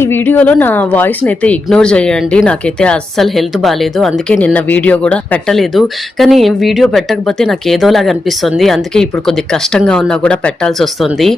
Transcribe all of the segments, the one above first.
ఈ వీడియోలో నా వాయిస్ని అయితే ఇగ్నోర్ చేయండి. నాకైతే అస్సలు హెల్త్ బాగాలేదు అందుకే నిన్న వీడియో కూడా పెట్టలేదు. కానీ వీడియో పెట్టకపోతే నాకు ఏదోలాగా అనిపిస్తుంది. అందుకే ఇప్పుడు కొద్ది కష్టంగా ఉన్నా కూడా పెట్టాల్సి వస్తుంది.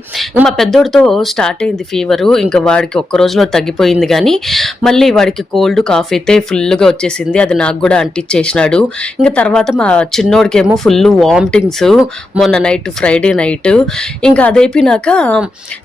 మా పెద్దోడితో స్టార్ట్ అయింది ఫీవరు ఇంకా వాడికి ఒక్క రోజులో తగ్గిపోయింది కానీ మళ్ళీ వాడికి కోల్డ్ కాఫ్ అయితే ఫుల్గా వచ్చేసింది. అది నాకు కూడా అంటించేసినాడు ఇంకా తర్వాత మా చిన్నోడికేమో ఫుల్ వామిటింగ్స్ మొన్న నైట్ ఫ్రైడే నైట్ ఇంకా అదైపోయినాక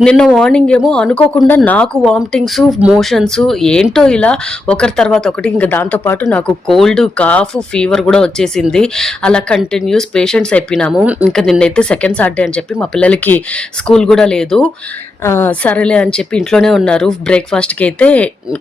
నిన్న మార్నింగ్ ఏమో అనుకోకుండా నాకు వామిటింగ్స్ మోషన్స్ ఏంటో ఇలా ఒకరి తర్వాత ఒకటి ఇంకా దాంతోపాటు నాకు కోల్డ్ కాఫ్ ఫీవర్ కూడా వచ్చేసింది. అలా కంటిన్యూస్ పేషెంట్స్ అయిపోయినాము. ఇంకా నిన్నైతే సెకండ్ సాటర్డే అని చెప్పి మా పిల్లలకి స్కూల్ కూడా లేదు. సరేలే అని చెప్పి ఇంట్లోనే ఉన్నారు. బ్రేక్ఫాస్ట్కి అయితే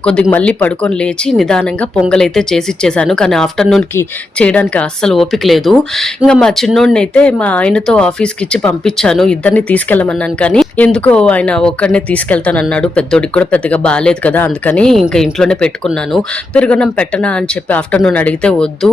కొద్దిగా మళ్ళీ పడుకొని లేచి నిదానంగా పొంగల్ అయితే చేసి ఇచ్చేసాను. కానీ ఆఫ్టర్నూన్కి చేయడానికి అస్సలు ఓపిక లేదు. ఇంకా మా చిన్నోడిని అయితే మా ఆయనతో ఆఫీస్కి ఇచ్చి పంపించాను. ఇద్దరిని తీసుకెళ్ళమన్నాను కానీ ఎందుకో ఆయన ఒక్కడనే తీసుకెళ్తానన్నాడు. పెద్దోడికి కూడా పెద్దగా బాగాలేదు కదా అందుకని ఇంకా ఇంట్లోనే పెట్టుకున్నాను. పెరుగన్నం పెట్టనా అని చెప్పి ఆఫ్టర్నూన్ అడిగితే వద్దు.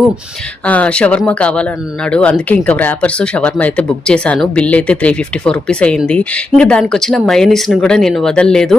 షవర్మ షవర్మా కావాలన్నాడు. అందుకే ఇంకా ర్యాపర్స్ షవర్మా అయితే బుక్ చేశాను. బిల్ అయితే త్రీ ఫిఫ్టీ ఫోర్ రూపీస్ అయింది. ఇంకా దానికి వచ్చిన మయనీస్ని కూడా నేను వదలలేదు.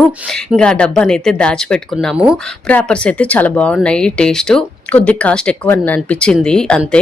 ఇంకా ఆ డబ్బాని అయితే దాచిపెట్టుకున్నాము. ప్రాపర్స్ అయితే చాలా బాగున్నాయి టేస్ట్ కొద్ది కాస్ట్ ఎక్కువ అని అనిపించింది అంతే.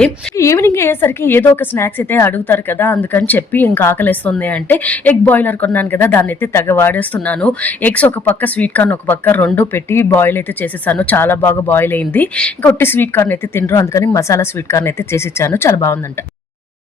ఈవినింగ్ అయ్యేసరికి ఏదో ఒక స్నాక్స్ అయితే అడుగుతారు కదా అందుకని చెప్పి ఇంకా ఆకలిస్తుంది అంటే ఎగ్ బాయిలర్ కొన్నాను కదా దాన్ని అయితే తెగ వాడేస్తున్నాను. ఎగ్స్ ఒక పక్క స్వీట్ కార్న్ ఒక పక్క రెండు పెట్టి బాయిల్ అయితే చేసేసాను. చాలా బాగా బాయిల్ అయింది. ఇంకొట్టి స్వీట్ కార్న్ అయితే తినరు అందుకని మసాలా స్వీట్ కార్న్ అయితే చేసిచ్చాను. చాలా బాగుందంట.